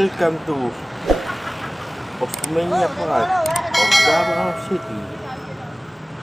welcome to Osmeña Park of Davao City.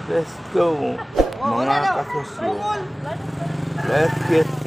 Let's go, mga kasosyo. Let's get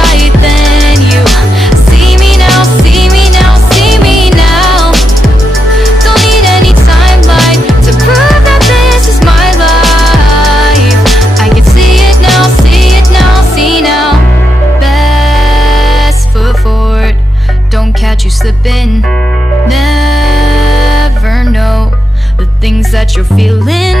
that you're feeling.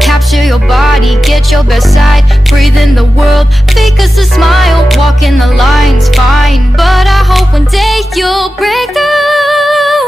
Capture your body, get your best side. Breathe in the world, fake us a smile. Walk in the lines, fine. But I hope one day you'll break through.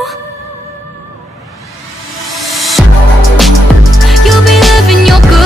You'll be living your good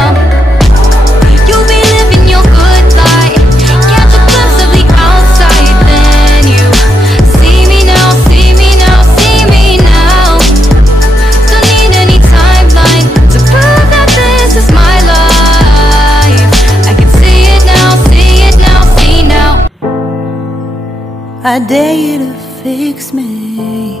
I dare you to fix me.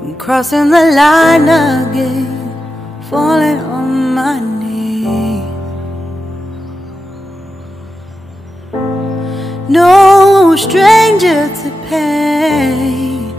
I'm crossing the line again, falling on my knees. No stranger to pain.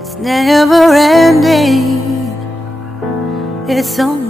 It's never ending. It's only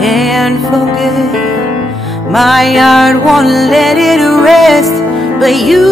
can't forget. My heart won't let it rest, but you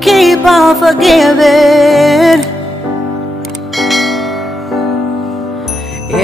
keep on forgiving.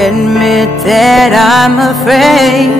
Admit that I'm afraid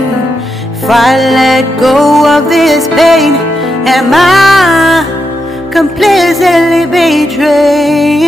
if I let go of this pain, am I completely betrayed?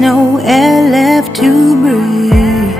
No air left to breathe.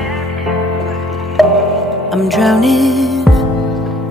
I'm drowning.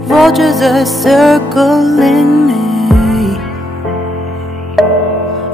Vultures are circling me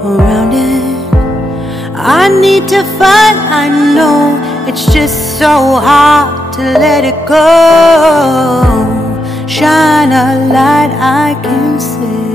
around it. I need to fight, I know it's just so hard to let it go. Shine a light I can see.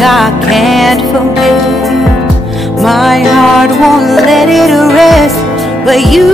I can't forget. My heart won't let it rest, but you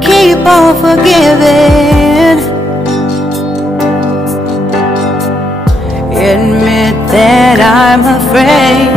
keep on forgiving. Admit that I'm afraid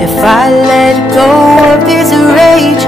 if I let go of this rage,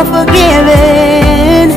on forgiving.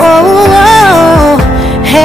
Oh, oh,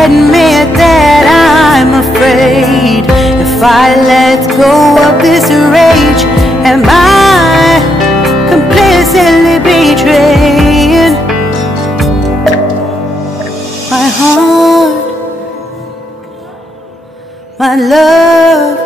admit that I'm afraid. If I let go of this rage, am I complicitly betrayed? My heart, my love,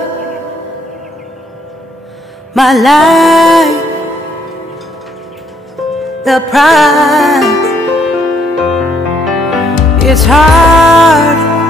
my life, the price. It's hard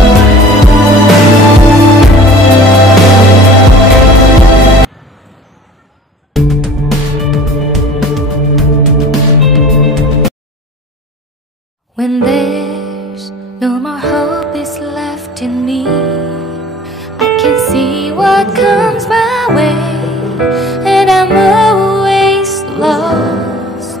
and I'm always lost.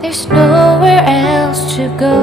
There's nowhere else to go.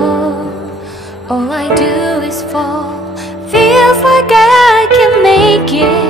All I do is fall. Feels like I can make it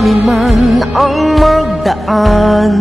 Marami man ang magdaan.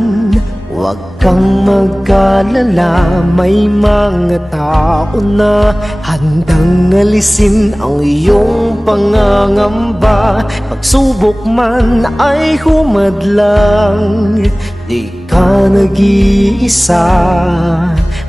Huwag kang mag-alala May mga tao na Handang alisin ang iyong pangangamba. Pagsubok man ay humadlang Di ka nag-iisa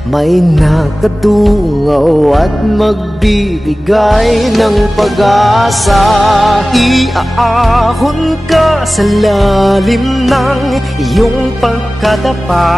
May nakadungaw at magbibigay ng pag-asa. Iaahon ka sa lalim ng iyong pagkadapa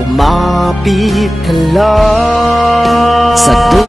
Umapit ka lang. Sa